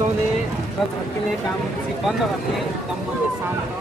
बिसाउने र छर्किने काम बंद गर्ने दम्बले शान्त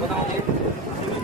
बनाउने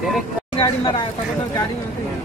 धेरै गाडीमा राखेको तपाईँको गाडीमा चाहिँ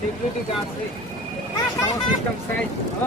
सेक्युरिटी गार्ड चाहिँ सिस्टम साइज़ हो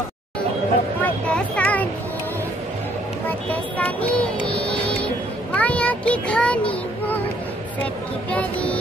माया की खानी हूँ सबकी प्यारी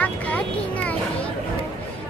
आँखा की नानी हूँ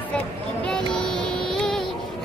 सबकी प्यारी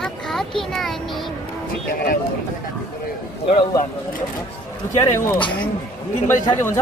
आँखा की नानी हूँ एउटा ऊ भएको के अरे ऊ तिन बजी हुन्छ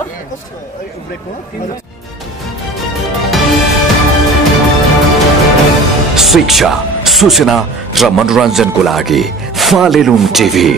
शिक्षा सूचना र मनोरञ्जनको लागि फालेलुङ टिभी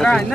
होइन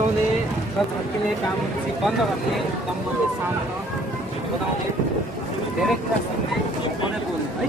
बिसाउने र छर्किने काम चाहिँ बन्द गर्ने दम्बले शान्त बनाउने धेरै कुरा सुन्ने बोल्ने है।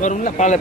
गरौँ ल पाले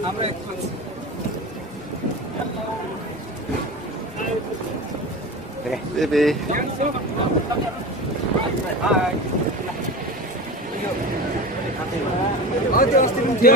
हाम्रो एक्सपेन्स त्यो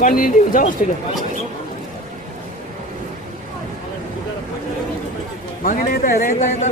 कन्टिन्यू हुन्छ अस्तिको मागिन यता हेर यता यता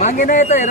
मागिन यता हेर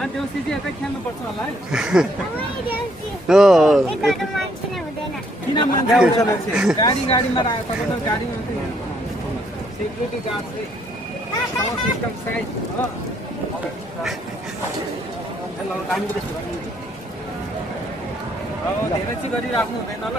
गरिराख्नु हुँदैन ल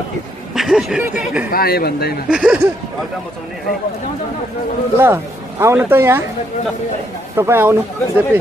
पाएँ भन्दैन। ल आउनु त यहाँ। तपाईँ आउनु जेपी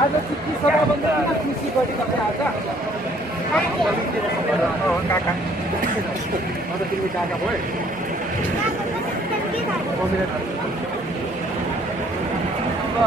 आज चाहिँ के सभा भन्दा किन खुसी गरिरहेको आज काका तिमी काका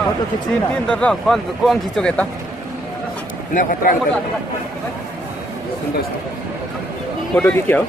फोटो खिच्नु न तीन तर फोटो हो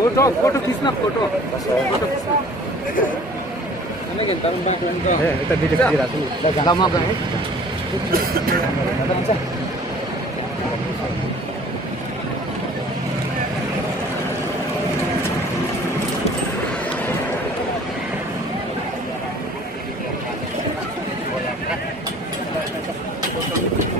फ़ोटो फ़ोटो खींचना फ़ोटो। फ़ोटो खींचना।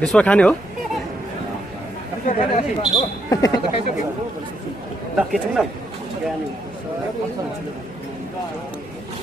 विश्व खाने हो?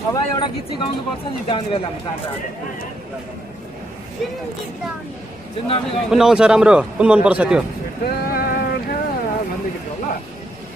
अब एउटा गीत चाहिँ गाउनुपर्छ नि जाने बेलामा गाउनु। कुन आउँछ राम्रो? कुन मनपर्छ त्यो?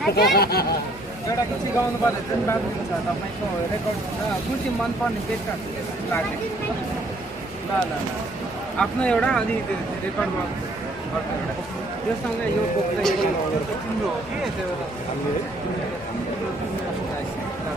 एउटा गीत गाउनु पर्यो जुन छ। तपाईँको रेकर्ड छ कुन चाहिँ मनपर्ने बेकार लाग्ने ल ल। ल आफ्नो एउटा अनि रेकर्ड त्योसँग यो बोक चाहिँ तिम्रो हो कि? त्यो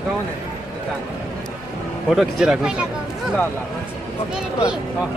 गाउने। फोटो गाउनु ल ल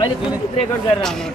अहिले कुन रेकर्ड गरेर आउनु?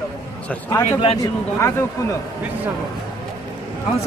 आज कुन- आज कुन हो? बिर्सिसक्यो आउँछ?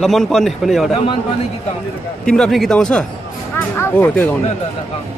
ल मन पर्ने कुनै एउटा र मन पर्ने गीत गाउने तिम्रो आफ्नै गीत आउँछ अँ, आउँछ। ओ त्यो ल गाउनु ल ल गाउनु।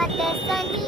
मतसानी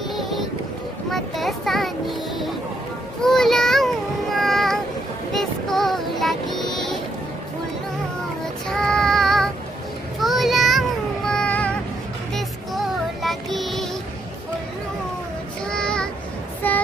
मतसानी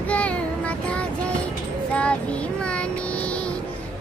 सगरमाथा झै स्वाभिमानी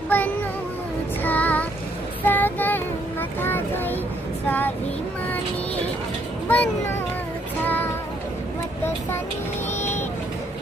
बन्नु छ सगरमाथा झै स्वाभिमानी बन्नु छ म त सानी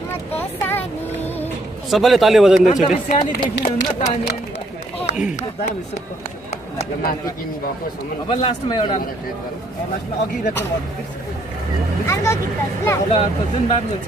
म त सानी। सबैले ताली बजाउँदै छुट्यो सानी देखिनुहुन्न त अनि। अब लास्टमा एउटा अघि रेकर्ड गर्नु। अर्को गीत ल। जुन बाँध्नु छ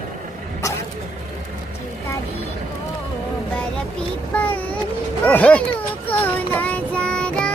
मायालुको नजारा।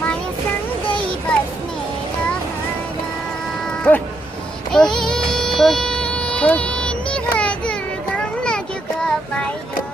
माया सँगै बस्ने घाम लाग्यो कपाइलो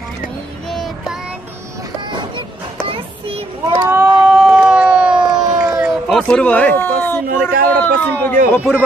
हामीले पानी हजुर पश्चिम अब पूर्व है। पश्चिम कहाँबाट पश्चिम पुग्यो? अब पूर्व।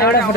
एउटा है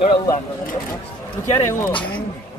ऊ हाम्रो अरे ऊ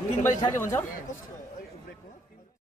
तिन बजी छाने हुन्छ